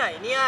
ไหนเนี่ย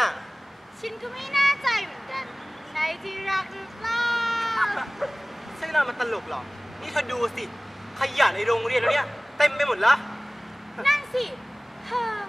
ฉันก็ไม่แน่ใจเหมือนกัน ใช่ที่รักหรือเปล่าใช่เรามันตลกเหรอ นี่เธอดูสิ ขยะในโรงเรียนแล้วเนี่ยเต็มไปหมดละนั่นสิเฮ้อ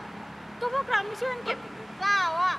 ก็พวกเราไม่ช่วยกันเก็บหรือเปล่าอะ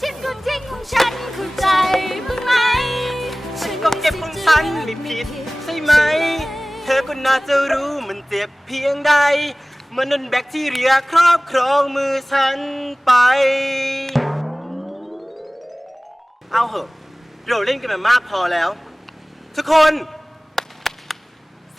ฉันก็จริงของฉันเข้าใจบ้างไหมฉันก็เก็บของฉันไม่ผิดใช่ไหม เธอก็น่าจะรู้มันเจ็บเพียงใด มันนันแบคทีเรียครอบครองมือฉันไป เอาเหอะ เราเล่นกันมามากพอแล้ว ทุกคน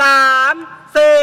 สามสี่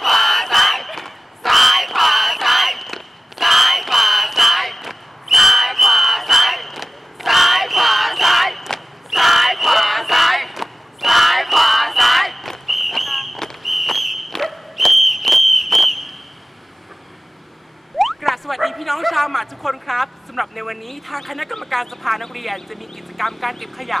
สวัสดีพี่น้องชาวหมาทุกคนครับสำหรับในวันนี้ทางคณะกรรมการสภานักเรียน จะมีกิจกรรมการเก็บขยะ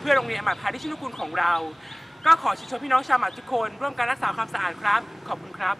เพื่อโรงเรียนหมาพาที่ชินุกุลของเรา ก็ขอเชิญชวนพี่น้องชาวหมาทุกคน ร่วมกันรักษาความสะอาดครับ ขอบคุณครับ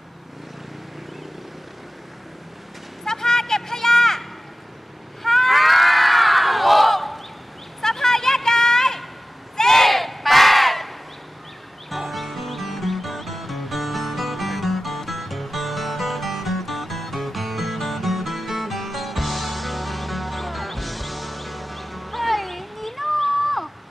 สภาเก็บขยะ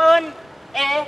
ปิลเอ๊ะ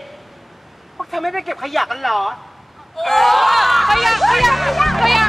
พวกเธอไม่ไปเก็บขยะกันเหรอ ขยะขยะขยะขยะ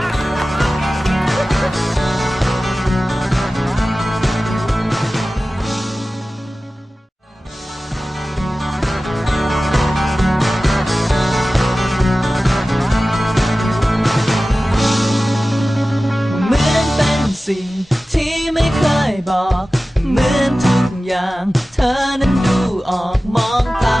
เหมือนเป็นสิ่งที่ไม่เคยบอก เหมือนทุกอ ย่าง เธอนั้นดูออกมองตา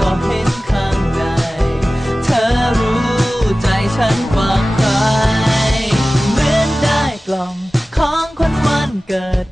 ก็เห็นข้างใน เธอรู้ใจฉันกว่าใครเหมือนได้กล่องของคนวันเกิด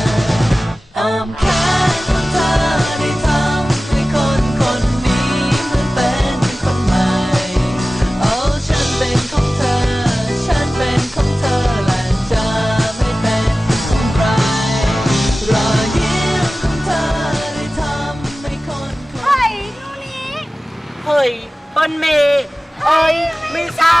เฮ้ยเปิ้ลเมย์เอ้ยไม่ใช่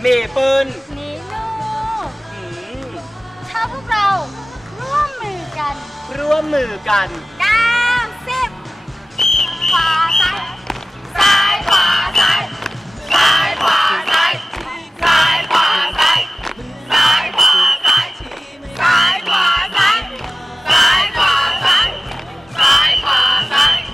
เมเปิลนีโน่อืมถ้าพวกเราร่วมมือกัน ร่วมมือกัน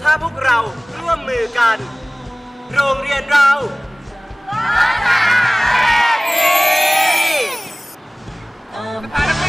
ถ้าพวกเราร่วมมือกัน โรงเรียนเราก็จะแบบนี้